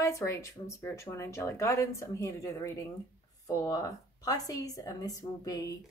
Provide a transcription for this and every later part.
Hi, it's Rach from Spiritual and Angelic Guidance. I'm here to do the reading for Pisces, and this will be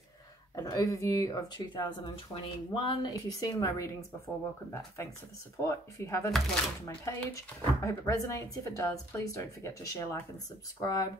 an overview of 2021. If you've seen my readings before, welcome back. Thanks for the support. If you haven't, welcome to my page. I hope it resonates. If it does, please don't forget to share, like, and subscribe.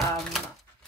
Um,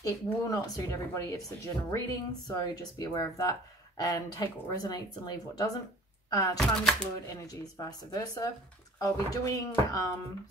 it will not suit everybody. If it's a general reading, so just be aware of that and take what resonates and leave what doesn't. Uh, time is fluid, energy is vice versa. I'll be doing um,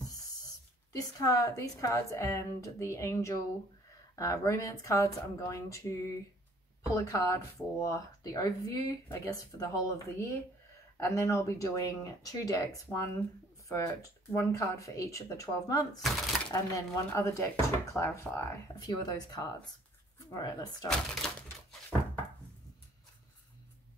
this card, these cards, and the angel uh, romance cards. I'm going to pull a card for the overview, I guess for the whole of the year. And then I'll be doing two decks, one for one card for each of the 12 months, and then one other deck to clarify a few of those cards. All right, let's start.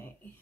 Okay.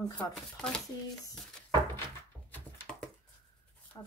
One card for Pisces. Card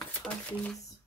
for Pisces.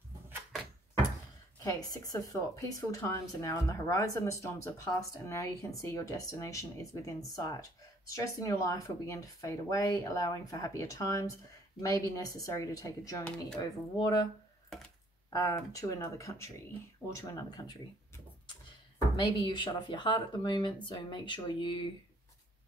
Okay, Six of Thought. Peaceful times are now on the horizon. The storms are past and now you can see your destination is within sight. Stress in your life will begin to fade away, allowing for happier times. It may be necessary to take a journey over water um, to another country or to another country. Maybe you've shut off your heart at the moment, so make sure you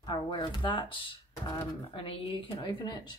are aware of that. Um, only you can open it.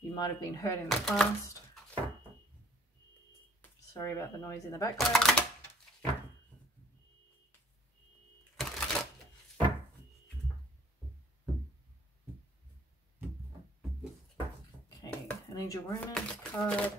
You might have been hurt in the past. Sorry about the noise in the background. Okay, an angel romance card.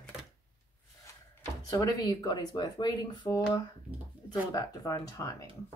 So whatever you've got is worth waiting for. It's all about divine timing.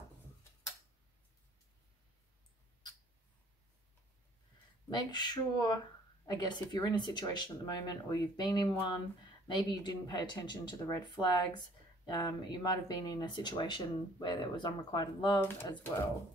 Make sure, I guess, if you're in a situation at the moment or you've been in one, maybe you didn't pay attention to the red flags. Um, you might have been in a situation where there was unrequited love as well.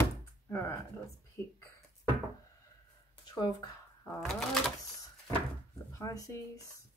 All right, let's pick 12 cards for Pisces.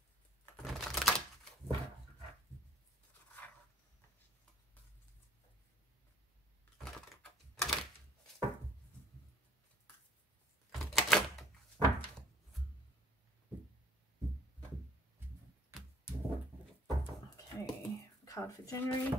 Card for January.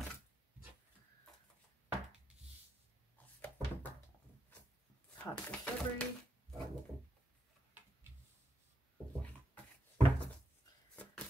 Card for February.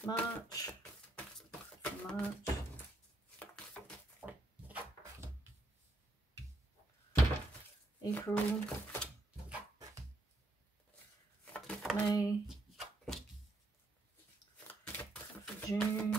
March. March. April. May. June.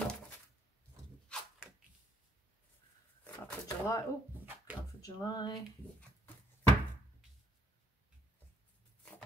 July. Oh, got for July.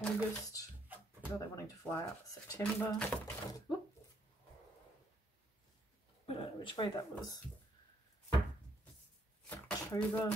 August. Oh, they're wanting to fly out September. Oop. I don't know which way that was. October.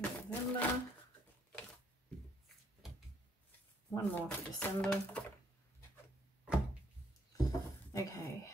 November. One more for December. Okay.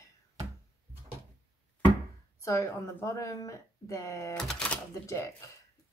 So on the bottom there of the deck,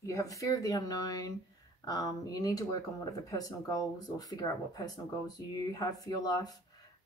you have a fear of the unknown. Um, you need to work on whatever personal goals or figure out what personal goals you have for your life.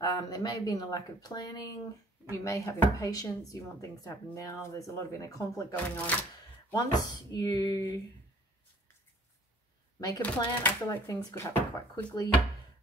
Um, there may have been a lack of planning. You may have impatience. You want things to happen now. There's a lot of inner conflict going on. Once you make a plan, I feel like things could happen quite quickly.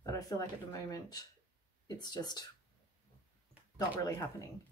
But I feel like at the moment, it's just not really happening.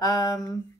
Um,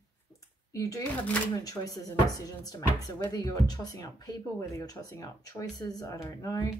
you do have movement choices and decisions to make. So whether you're tossing up people, whether you're tossing up choices, I don't know.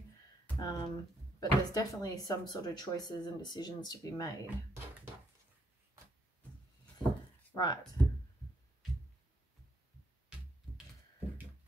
Um, but there's definitely some sort of choices and decisions to be made. Right.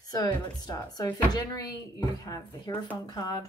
So let's start. So for January, you have the Hierophant card.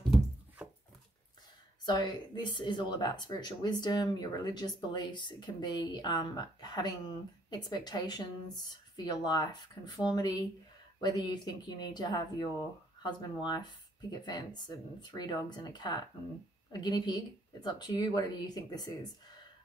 So this is all about spiritual wisdom, your religious beliefs. It can be um, having expectations for your life, conformity, whether you think you need to have your husband, wife, picket fence and three dogs and a cat and a guinea pig. It's up to you, whatever you think this is.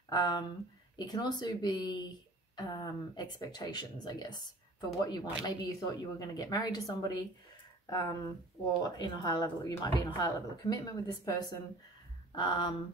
Um, it can also be um, expectations, I guess, for what you want. Maybe you thought you were going to get married to somebody, um, or in a high level, you might be in a high level of commitment with this person. Um,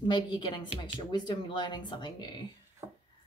maybe you're getting some extra wisdom, you're learning something new.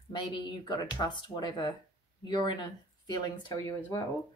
Maybe you've got to trust whatever your inner feelings tell you as well.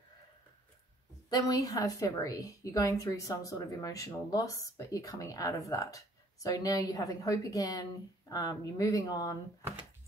Then we have February. You're going through some sort of emotional loss, but you're coming out of that. So now you're having hope again, um, you're moving on,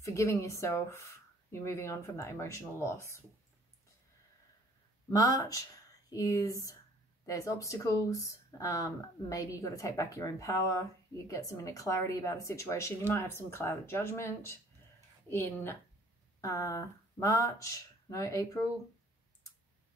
forgiving yourself, you're moving on from that emotional loss. March is there's obstacles. Um, maybe you've got to take back your own power. You get some inner clarity about a situation. You might have some clouded judgment in uh, March, no, April.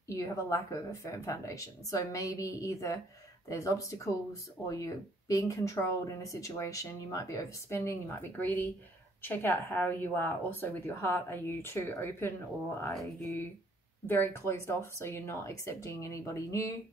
You have a lack of a firm foundation. So maybe either there's obstacles or you're being controlled in a situation. You might be overspending, you might be greedy. Check out how you are also with your heart. Are you too open or are you very closed off so you're not accepting anybody new?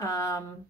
Um,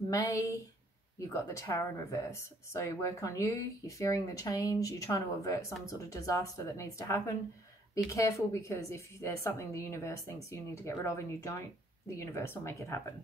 May, you've got the tower in reverse. So work on you. You're fearing the change. You're trying to avert some sort of disaster that needs to happen. Be careful because if there's something the universe thinks you need to get rid of and you don't, the universe will make it happen.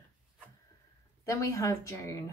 Then we have June.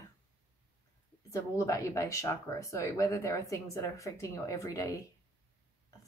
It's all about your base chakra. So whether there are things that are affecting your everyday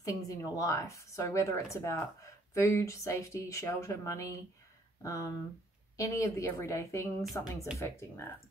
things in your life. So whether it's about food, safety, shelter, money, um, any of the everyday things, something's affecting that.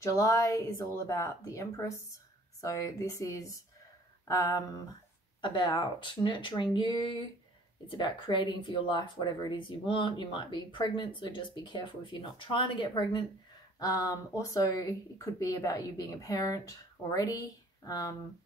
July is all about the Empress. So this is um, about nurturing you, it's about creating for your life whatever it is you want. You might be pregnant, so just be careful if you're not trying to get pregnant. Um, also, it could be about you being a parent already. Um,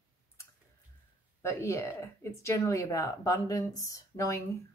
but yeah, it's generally about abundance, knowing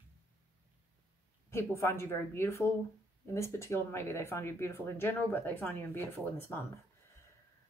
people find you very beautiful. In this particular, maybe they find you beautiful in general, but they find you beautiful in this month.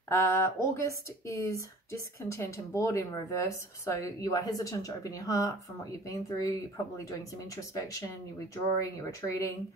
Uh, August is discontent and bored in reverse. So you are hesitant to open your heart from what you've been through. You're probably doing some introspection. You're withdrawing. You're retreating.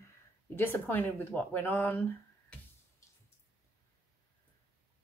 You're disappointed with what went on.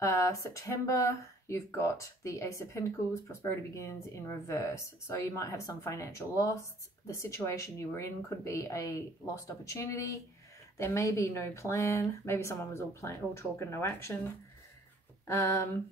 Uh, September, you've got the Ace of Pentacles. Prosperity begins in reverse. So you might have some financial loss. The situation you were in could be a lost opportunity. There may be no plan. Maybe someone was all plan, all talk and no action. Um,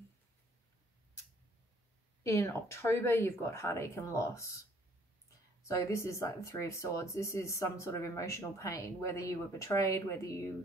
in October, you've got heartache and loss. So this is like the Three of Swords. This is some sort of emotional pain, whether you were betrayed, whether you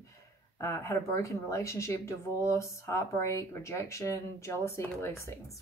uh, had a broken relationship, divorce, heartbreak, rejection, jealousy, all those things.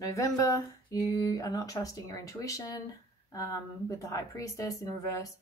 November, you are not trusting your intuition um, with the High Priestess in reverse.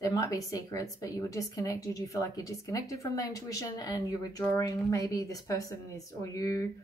There might be secrets, but you were disconnected. You feel like you're disconnected from the intuition and you're withdrawing. Maybe this person is, or you,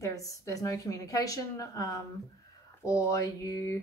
there's there's no communication, um, or you,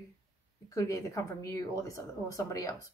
it could either come from you or this or somebody else.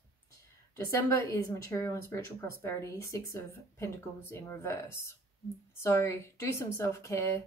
December is material and spiritual prosperity, Six of Pentacles in reverse. So do some self-care.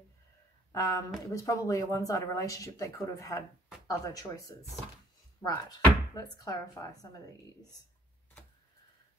Um, it was probably a one-sided relationship. They could have had other choices. Right, let's clarify some of these.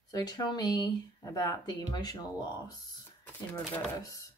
So tell me about the emotional loss in reverse.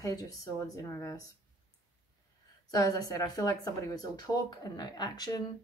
Page of Swords in reverse. So as I said, I feel like somebody was all talk and no action.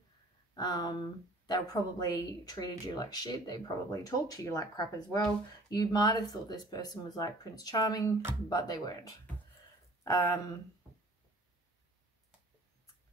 Um, they probably treated you like shit. They probably talked to you like crap as well. You might have thought this person was like Prince Charming, but they weren't. Um,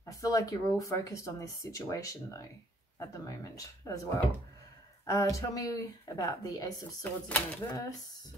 I feel like you're all focused on this situation though at the moment as well. Uh, tell me about the Ace of Swords in reverse.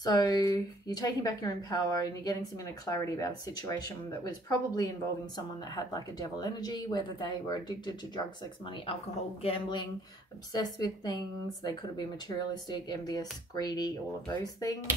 So you're taking back your own power and you're getting some inner clarity about a situation that was probably involving someone that had like a devil energy, whether they were addicted to drugs, sex, money, alcohol, gambling, obsessed with things. They could have been materialistic, envious, greedy, all of those things.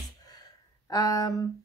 Um,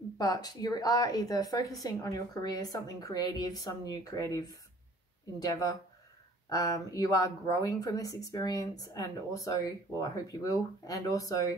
but you are either focusing on your career, something creative, some new creative endeavor. Um, you are growing from this experience, and also, well, I hope you will, and also,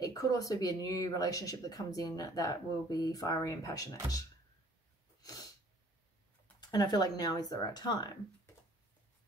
it could also be a new relationship that comes in that will be fiery and passionate. And I feel like now is the right time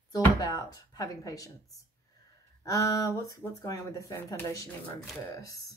It's all about having patience. Uh, what's what's going on with the firm foundation in reverse?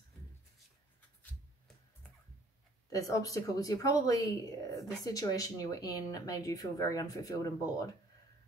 There's obstacles. You're probably uh, the situation you were in made you feel very unfulfilled and bored.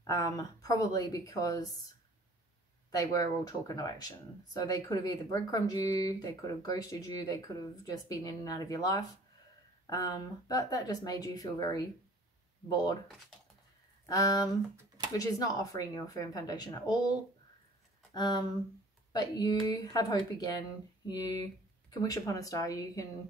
Um, probably because they were all talk and no action. So they could have either breadcrumbed you, they could have ghosted you, they could have just been in and out of your life. Um, but that just made you feel very bored, um, which is not offering you a firm foundation at all. Um, but you have hope again. You can wish upon a star. You can,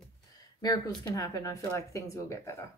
miracles can happen. I feel like things will get better.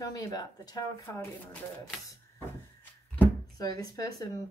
Tell me about the Tower card in reverse. So this person,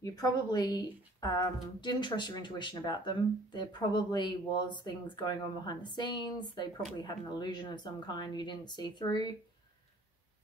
you probably um, didn't trust your intuition about them. There probably was things going on behind the scenes. They probably had an illusion of some kind you didn't see through.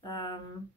Um,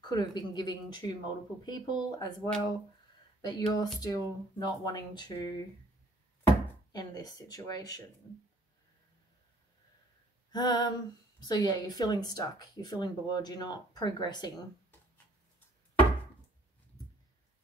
could have been giving to multiple people as well, but you're still not wanting to end this situation. Um, so yeah, you're feeling stuck, you're feeling bored, you're not progressing.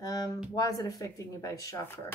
Um, why is it affecting your base chakra?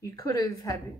You could have had,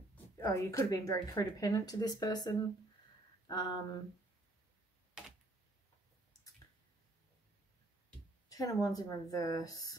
oh, you could have been very codependent to this person. Um, Ten of Wands in reverse.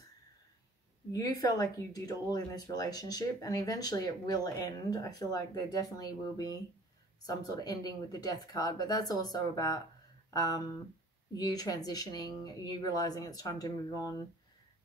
You felt like you did all in this relationship and eventually it will end. I feel like there definitely will be some sort of ending with the death card, but that's also about um, you transitioning, you realizing it's time to move on.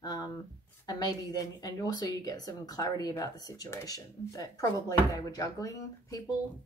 Um, and maybe then, and also you get some clarity about the situation that probably they were juggling people.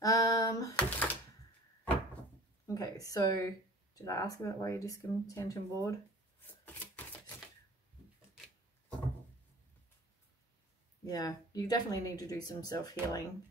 Um, okay, so did I ask about why you're discontent and bored? Yeah, you definitely need to do some self-healing.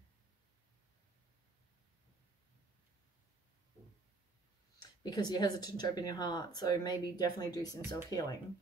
Because you're hesitant to open your heart, so maybe definitely do some self-healing.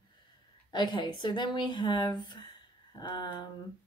Okay, so then we have um,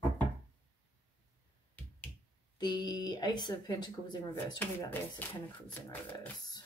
the Ace of Pentacles in reverse. Tell me about the Ace of Pentacles in reverse.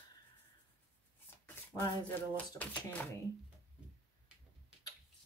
Why is it a lost opportunity?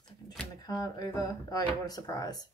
I can turn the card over. Oh, yeah, what a surprise.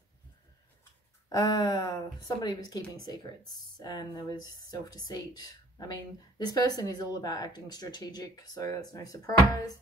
Uh, somebody was keeping secrets and there was self-deceit. I mean, this person is all about acting strategic, so that's no surprise.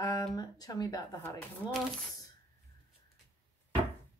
Um, tell me about the heartache and loss.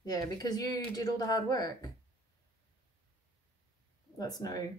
Yeah, because you did all the hard work. That's no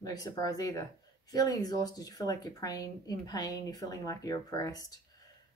no surprise either feeling exhausted, you feel like you're praying in pain, you're feeling like you're oppressed.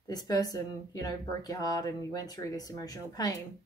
This person, you know, broke your heart and you went through this emotional pain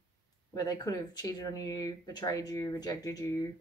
where they could have cheated on you, betrayed you, rejected you,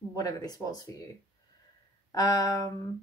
whatever this was for you. Um,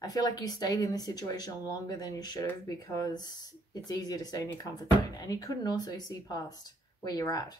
I feel like you stayed in this situation longer than you should have because it's easier to stay in your comfort zone. And you couldn't also see past where you're at.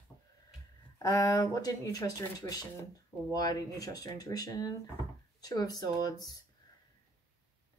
Uh, what didn't you trust your intuition? Or why didn't you trust your intuition? Two of Swords.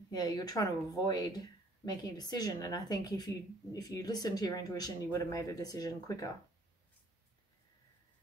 Yeah, you're trying to avoid making a decision. And I think if you if you listen to your intuition, you would have made a decision quicker.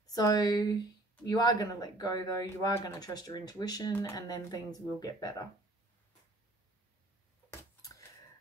So you are going to let go though. You are going to trust your intuition and then things will get better.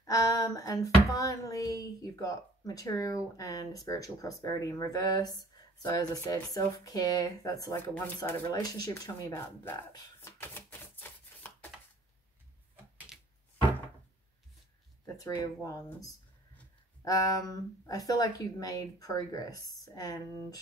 Um, and finally, you've got material and spiritual prosperity in reverse. So as I said, self-care, that's like a one-sided relationship. Tell me about that. The Three of Wands. Um, I feel like you've made progress and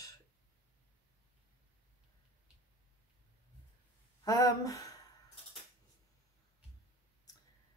um,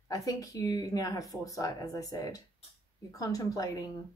I think you now have foresight, as I said. You're contemplating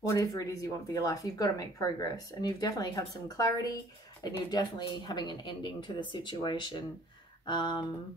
whatever it is you want for your life. You've got to make progress and you've definitely had some clarity and you're definitely having an ending to the situation. Um,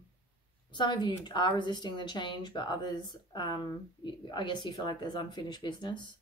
some of you are resisting the change, but others, um, you, I guess you feel like there's unfinished business.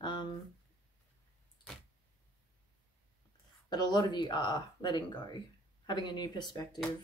Um, but a lot of you are letting go, having a new perspective,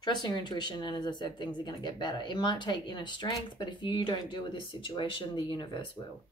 trusting your intuition, and as I said, things are going to get better. It might take inner strength, but if you don't deal with this situation, the universe will.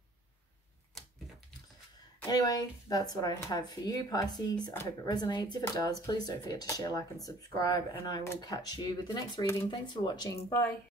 Anyway, that's what I have for you, Pisces. I hope it resonates. If it does, please don't forget to share, like, and subscribe. And I will catch you with the next reading. Thanks for watching. Bye.